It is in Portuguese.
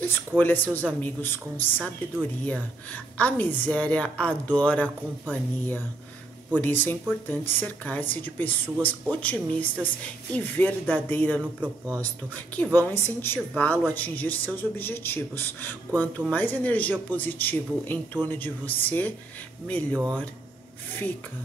Escolha seus amigos com sabedoria. A miséria adora a companhia. Por isso é importante cercar-se de pessoas otimistas e verdadeiras no propósito, que vão incentivá-lo a atingir seus objetivos. Quanto mais energia positiva em torno de você, melhor fica.